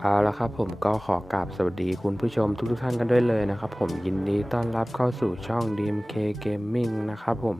เอาละครับผมก็ขอกราบสวัสดีคุณผู้ชมทุกๆท่านกันด้วยเลยนะครับ ผมยินดีต้อนรับเข้าสู่ช่อง DMK Gaming นะครับผม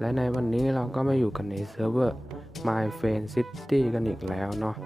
และในวันนี้เราก็มาอยู่กันในเซิร์ฟเวอร์ My f r i e n d City กันอีกแล้วเนาะ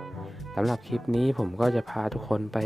สำหรับคลิปนี้ผมก็จะพาทุกคนไป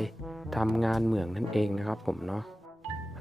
ทำงานเหมืองนั่นเองนะครับผมเนาะ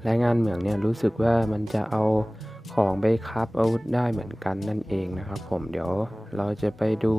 และงานเหมืองเนี่ยรู้สึกว่ามันจะเอา ของไปคราฟอาวุธได้เหมือนกันนั่นเองนะครับผมเดี๋ยวเราจะไปดู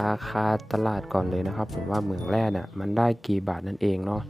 ราคาตลาดก่อนเลยนะครับ ผมว่าเหมืองแร่เนี่ยมันได้กี่บาทนั่นเองเนาะ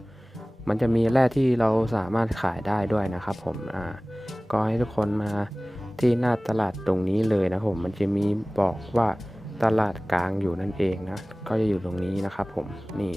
มันจะมีแร่ที่เราสามารถขายได้ด้วยนะครับผมอ่าก็ให้ทุกคนมาที่หน้าตลาดตรงนี้เลยนะครับผมมันจะมีบอกว่าตลาดกลางอยู่นั่นเองนะก็จะอยู่ตรงนี้นะครับผมนี่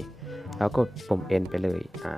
แล้วกดปุ่ม N ไปเลยอ่า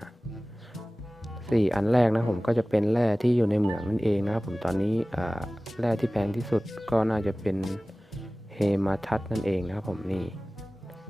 สี่อันแรกนะผมก็จะเป็นแร่ที่อยู่ในเหมืองนั่นเองนะครับผมตอนนี้แร่ที่แพงที่สุดก็น่าจะเป็นเฮมาทัศนั่นเองนะครับผมนี่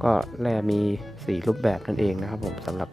ก็แร่มีสีรูปแบบนั่นเองนะครับผมสำหรับ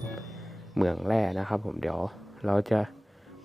เหมืองแร่นะครับผมเดี๋ยวเราจะ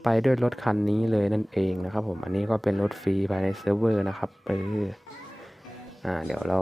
ไปด้วยรถคันนี้เลยนั่นเองนะครับผมอันนี้ก็เป็นรถฟรีภายในเซิร์ฟเวอร์นะครับเอออ่าเดี๋ยวเรา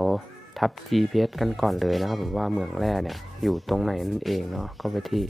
ทับ GPS กันก่อนเลยนะครับผมว่าเหมืองแร่เนี่ยอยู่ตรงไหนนั่นเองเนาะก็ไปที่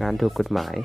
งานถูกกฎหมาย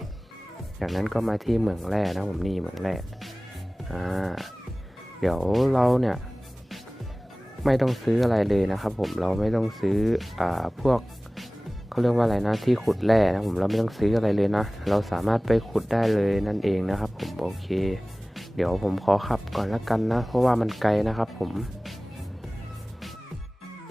จากนั้นก็มาที่เหมืองแร่นะผมนี่เหมืองแร่อ่าเดี๋ยวเราเนี่ยไม่ต้องซื้ออะไรเลยนะครับ ผมเราไม่ต้องซื้ออ่าพวกเขาเรียกว่าอะไรนะที่ขุดแร่นะผมเราไม่ต้องซื้ออะไรเลยนะ เราสามารถไปขุดได้เลยนั่นเองนะครับ ผมโอเค เดี๋ยวผมขอขับก่อนละกันนะ เพราะว่ามันไกลนะครับ ผม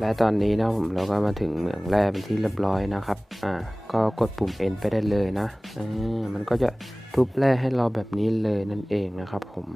และตอนนี้นะผมเราก็มาถึงเหมืองแร่เป็นที่เรียบร้อยนะครับ อ่า ก็กดปุ่ม N ไปได้เลยนะอ่ามันก็จะทุบแร่ให้เราแบบนี้เลยนั่นเองนะครับผม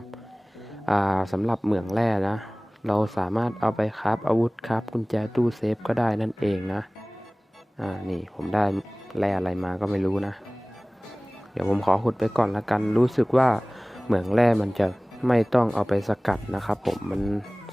อ่าสำหรับเหมืองแร่นะ เราสามารถเอาไปคราฟอาวุธคราฟกุญแจตู้เซฟก็ได้นั่นเองนะอ่านี่ผมได้แร่อะไรมาก็ไม่รู้นะ เดี๋ยวผมขอขุดไปก่อนละกันรู้สึกว่าเหมืองแร่มันจะไม่ต้องเอาไปสกัดนะครับ ผมมัน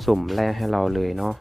สุ่มแร่ให้เราเลยเนาะ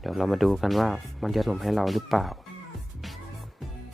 เดี๋ยวเรามาดูกันว่ามันจะสุ่มให้เราหรือเปล่า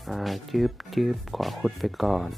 อ่าจืบจืบขอขุดไปก่อน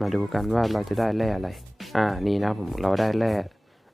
มาดูกันว่าเราจะได้แร่อะไร อ่า นี่นะผมเราได้แร่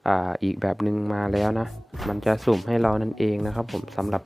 อ่า อีกแบบหนึ่งมาแล้วนะ มันจะสุ่มให้เรานั่นเองนะครับ ผมสำหรับ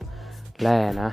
แร่นะ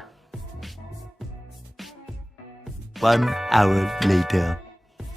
One hour later.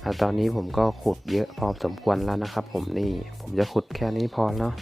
อ่าตอนนี้ผมก็ขุดเยอะพอสมควรแล้วนะครับผมนี่ ผมจะขุดแค่นี้พอเนาะ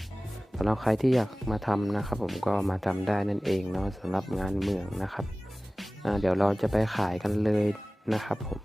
สำหรับใครที่อยากมาทำนะครับ ผมก็มาทำได้นั่นเองเนาะสำหรับงานเมืองนะครับเดี๋ยวเราจะไปขายกันเลยนะครับ ผม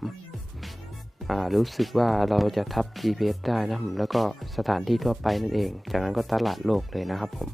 รู้สึกว่าเราจะทับ GPS ได้นะผมแล้วก็สถานที่ทั่วไปนั่นเอง จากนั้นก็ตลาดโลกเลยนะครับผม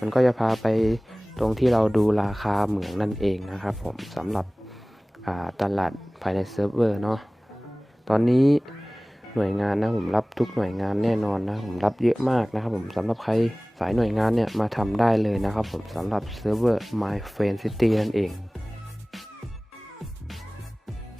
มันก็จะพาไปตรงที่เราดูราคาเหมืองนั่นเองนะครับ ผมสำหรับตลาดภายในเซิร์ฟเวอร์เนาะตอนนี้ หน่วยงานนะผมรับทุกหน่วยงานแน่นอนนะผมรับเยอะมากนะครับผมสำหรับใครสายหน่วยงานเนี่ยมาทำได้เลยนะครับผมสำหรับเซิร์ฟเวอร์ My Friend City นั่นเอง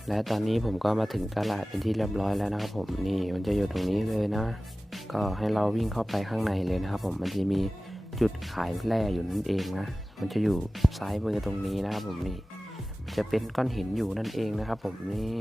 และตอนนี้ผมก็มาถึงตลาดเป็นที่เรียบร้อยแล้วนะครับผมนี่มันจะอยู่ตรงนี้เลยนะ ก็ให้เราวิ่งเข้าไปข้างในเลยนะครับผมมันจะมีจุดขายแร่อยู่นั่นเองนะมันจะอยู่ซ้ายมือตรงนี้นะครับผมนี่จะเป็นก้อนหินอยู่นั่นเองนะครับผมนี่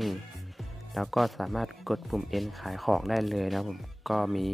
แล้วก็สามารถกดปุ่ม N ขายของได้เลยนะผมก็มี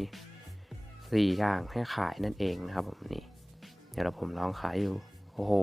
4 อย่างให้ขายนั่นเองนะครับผมนี่เดี๋ยวเราผมลองขายอยู่โอ้โห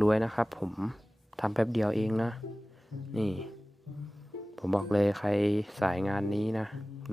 รวยนะครับ ผมทำแป๊บเดียวเองนะ นี่ ผมบอกเลยใครสายงานนี้นะ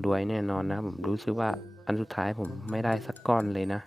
รวยแน่นอนนะ ผมรู้สึกว่าอันสุดท้ายผมไม่ได้สักก้อนเลยนะ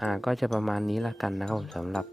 อ่าก็จะประมาณนี้ละกันนะครับผมสำหรับ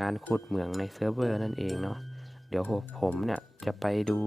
งานขุดเหมืองในเซิร์ฟเวอร์นั่นเองเนาะ เดี๋ยวผมเนี่ยจะไปดู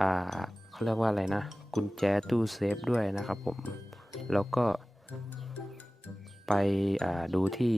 อ่าเขาเรียกว่าอะไรนะ กุญแจตู้เซฟด้วยนะครับผม แล้วก็ไปอ่าดูที่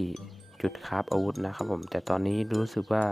จุดคราฟอาวุธนะครับผม แต่ตอนนี้รู้สึกว่า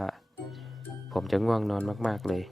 ผมจะง่วงนอนมากๆเลย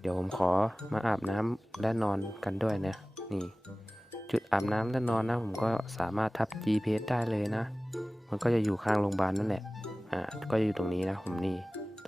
เดี๋ยวผมขอมาอาบน้ำและนอนกันด้วยนะ นี่ จุดอาบน้ำและนอนนะ ผมก็สามารถทับ GPS ได้เลยนะ มันก็จะอยู่ข้างโรงพยาบาลนั่นแหละ อ่า ก็อยู่ตรงนี้นะผมนี่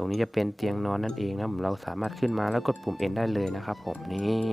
รงนี้จะเป็นเตียงนอนนั่นเองนะผมเราสามารถขึ้นมาแล้วกดปุ่ม N ได้เลยนะครับ ผมนี่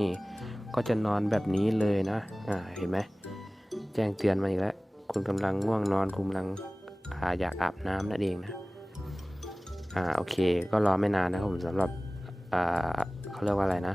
ก็จะนอนแบบนี้เลยนะอ่าเห็นไหมแจ้งเตือนมาอีกแล้วคุณกำลังง่วงนอนคุณกำลังอาอยากอาบน้ำนั่นเองนะอ่าโอเค ก็รอไม่นานนะครับผมสำหรับอ่าเขาเรียกว่าอะไรนะ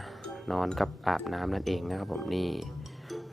นอนกับอาบน้ำนั่นเองนะครับผมนี่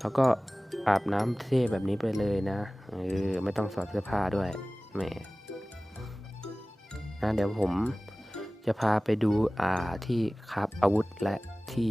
แล้วก็อาบน้ำเท่แบบนี้ไปเลยนะเออไม่ต้องสอดเสื้อผ้าด้วยแหมนะเดี๋ยวผม จะพาไปดูอ่าที่คราฟอาวุธและที่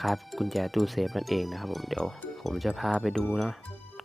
คราฟกุญแจตู้เซฟนั่นเองนะครับผมเดี๋ยวผมจะพาไปดูเนาะ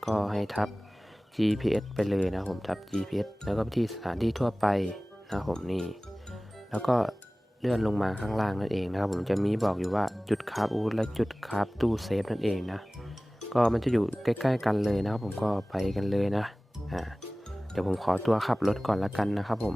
ก็ให้ทับ GPS ไปเลยนะผมทับ GPS แล้วก็ไปที่สถานที่ทั่วไปนะผมนี่ แล้วก็เลื่อนลงมาข้างล่างนั่นเองนะครับผมจะมีบอกอยู่ว่าจุดคราฟอาวุธและจุดคราฟตู้เซฟนั่นเองนะก็มันจะอยู่ใกล้ ๆ กันเลยนะครับผมก็ไปกันเลยนะอ่าเดี๋ยวผมขอตัวขับรถก่อนละกันนะครับผม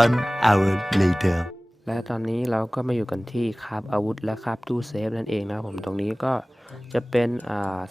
One hour later. และตอนนี้เราก็มาอยู่กันที่คาฟอาวุธและคาฟตู้เซฟนั่นเองนะครับผมตรงนี้ก็จะเป็น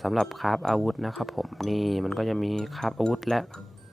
สำหรับคาฟอาวุธนะครับผมนี่มันก็จะมีคาฟอาวุธและ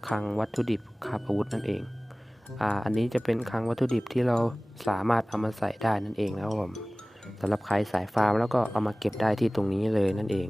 คลังวัตถุดิบคาฟอาวุธนั่นเองอ่าอันนี้จะเป็นคลังวัตถุดิบที่เราสามารถเอามาใส่ได้นั่นเองนะครับผมสำหรับใครสายฟาร์มแล้วก็เอามาเก็บได้ที่ตรงนี้เลยนั่นเอง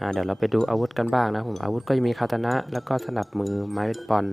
อ่าเดี๋ยวเราไปดูอาวุธกันบ้างนะผมอาวุธก็จะมีคาตานะแล้วก็สนับมือไม้เบสบอล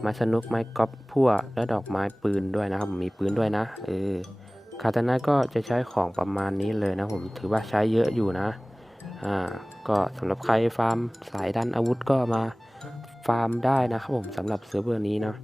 ไม้สนุกไม้กอล์ฟพั่วและดอกไม้ปืนด้วยนะครับผมมีปืนด้วยนะเออคาตานะก็จะใช้ของประมาณนี้เลยนะผมถือว่าใช้เยอะอยู่นะอ่าก็สำหรับใครฟาร์มสายด้านอาวุธก็มาฟาร์มได้นะครับผมสำหรับเซิร์ฟเวอร์นี้เนาะ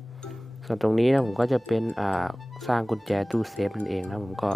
ส่วนตรงนี้นะผมก็จะเป็นอ่าสร้างกุญแจตู้เซฟนั่นเองนะผมก็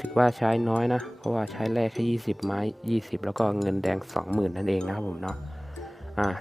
ถือว่าใช้น้อยนะ เพราะว่าใช้แรกแค่ 20 ไม้ 20 แล้วก็เงินแดง 20,000 นั่นเองนะครับผมเนาะ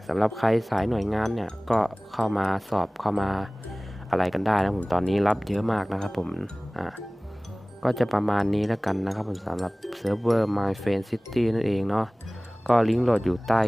สำหรับใครสายหน่วยงานเนี่ยก็เข้ามาสอบเข้ามาอะไรกันได้นะผมตอนนี้รับเยอะมากนะครับผมอ่าก็จะประมาณนี้แล้วกันนะครับผมสำหรับเซิร์ฟเวอร์ My f r i e n d City นั่นเองเนาะก็ลิงก์โหลดอยู่ใต้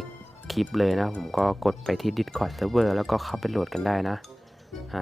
คลิปเลยนะผมก็กดไปที่ Discord Server แล้วก็เข้าไปโหลดกันได้นะ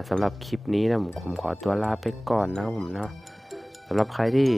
สำหรับคลิปนี้นะผมผมขอตัวลาไปก่อนนะครับผมเนาะสำหรับใครที่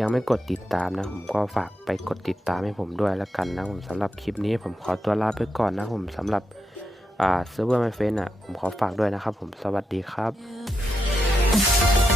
ยังไม่กดติดตามนะ ผมก็ฝากไปกดติดตามให้ผมด้วยแล้วกันนะผมสำหรับคลิปนี้ผมขอตัวลาไปก่อนนะผมสำหรับอ่าเซิร์ฟเวอร์ไมเฟนอะผมขอฝากด้วยนะครับผมสวัสดีครับ